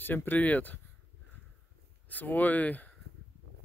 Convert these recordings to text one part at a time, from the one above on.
Всем привет! Свой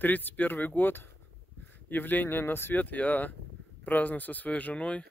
31 год явления на свет я праздную со своей женой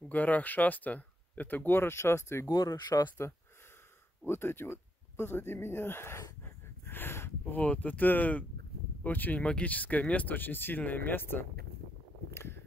в горах Шаста. Это город Шаста и горы Шаста. Вот эти вот позади меня. Вот, это очень магическое место, очень сильное место.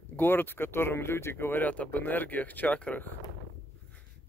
Город, в котором люди говорят об энергиях, чакрах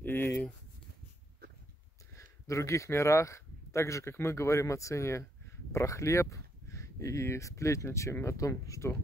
и других мирах. Так же, как мы говорим о цене про хлеб и сплетничаем о том, что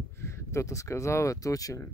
кто-то сказал. Это очень,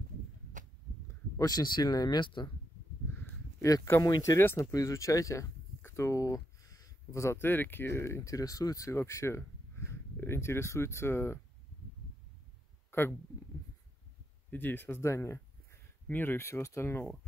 очень сильное место. И кому интересно, поизучайте. Кто в эзотерике интересуется и вообще интересуется как идеей создания мира и всего остального.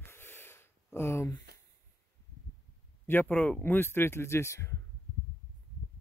Я про... Мы встретились здесь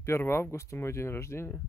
1 августа, мой день рождения.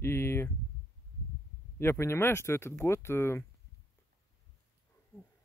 И я понимаю, что этот год, э,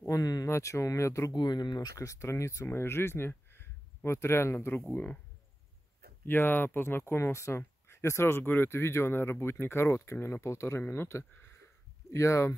он начал у меня другую немножко страницу моей жизни. Вот реально другую. Я познакомился... Я сразу говорю, это видео, наверное, будет не коротким, мне на полторы минуты. Я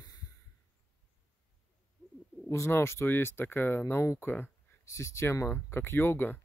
узнал, что есть такая наука, система, как йога,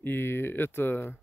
и это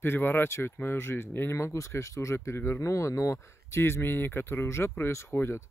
переворачивает мою жизнь. Я не могу сказать, что уже перевернуло, но те изменения, которые уже происходят,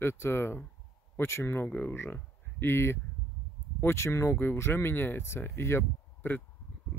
это очень многое уже. И очень многое уже меняется. И я пред,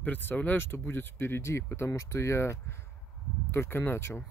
представляю, что будет впереди, потому что я только начал.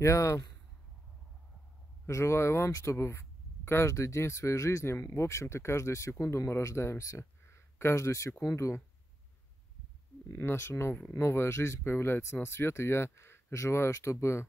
Я желаю вам, чтобы каждый день своей жизни, в общем-то, каждую секунду мы рождаемся. Каждую секунду наша нов, новая жизнь появляется на свет, и я желаю, чтобы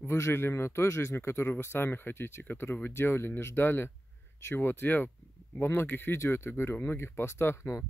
вы жили именно той жизнью, которую вы сами хотите, которую вы делали, не ждали чего-то. Я во многих видео это говорю, во многих постах, но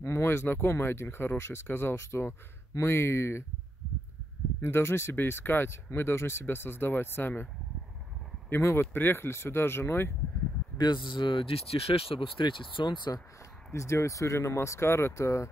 мой знакомый один хороший сказал, что мы не должны себя искать, мы должны себя создавать сами. И мы вот приехали сюда с женой без 10-6, э, чтобы встретить солнце и сделать Сурья Намаскар. Это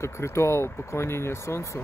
как ритуал поклонения солнцу.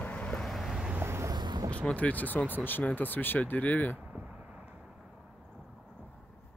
Посмотрите, солнце начинает освещать деревья.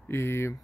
И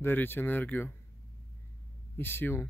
дарить энергию и силу.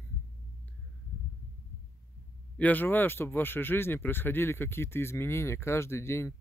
Я желаю, чтобы в вашей жизни происходили какие-то изменения каждый день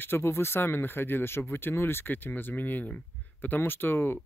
и чтобы вы сами находились, чтобы вы тянулись к этим изменениям. Потому что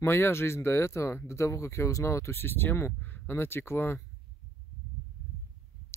моя жизнь до этого, до того, как я узнал эту систему, она текла...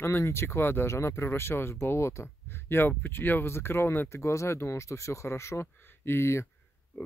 Она не текла даже, она превращалась в болото. Я, я закрывал на это глаза и думал, что все хорошо, и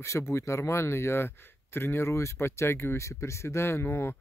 все будет нормально, я тренируюсь, подтягиваюсь и приседаю, но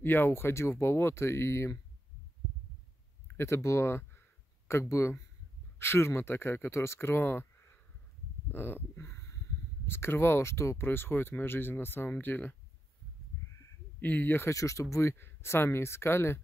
я уходил в болото, и это было как бы ширма такая, которая скрывала, э, скрывала, что происходит в моей жизни на самом деле. И я хочу, чтобы вы сами искали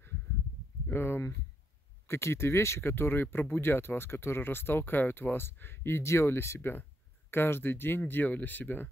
э, какие-то вещи, которые пробудят вас, которые растолкают вас, и делали себя. Каждый день делали себя.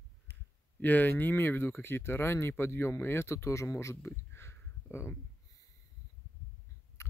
Я не имею в виду какие-то ранние подъемы, и это тоже может быть. Эм,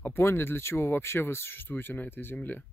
а поняли, для чего вообще вы существуете на этой земле?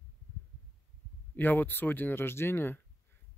Я вот свой день рождения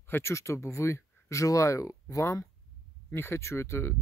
хочу, чтобы вы, желаю вам, не хочу, это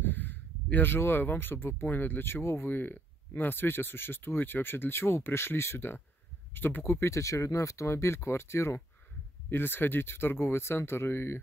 я желаю вам, чтобы вы поняли, для чего вы на свете существуете, вообще для чего вы пришли сюда. Чтобы купить очередной автомобиль, квартиру или сходить в торговый центр и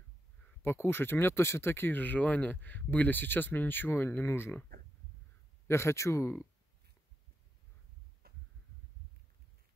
покушать. У меня точно такие же желания были. Сейчас мне ничего не нужно. Я хочу...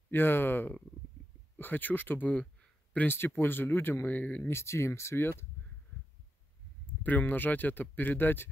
Я хочу, чтобы принести пользу людям и нести им свет, приумножать это, передать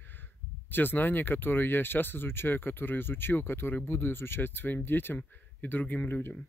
те знания, которые я сейчас изучаю, которые изучил, которые буду изучать своим детям и другим людям.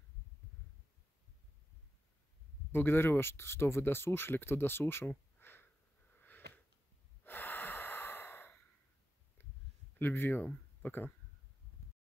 Благодарю вас, что вы дослушали, кто дослушал. Любви вам. Пока.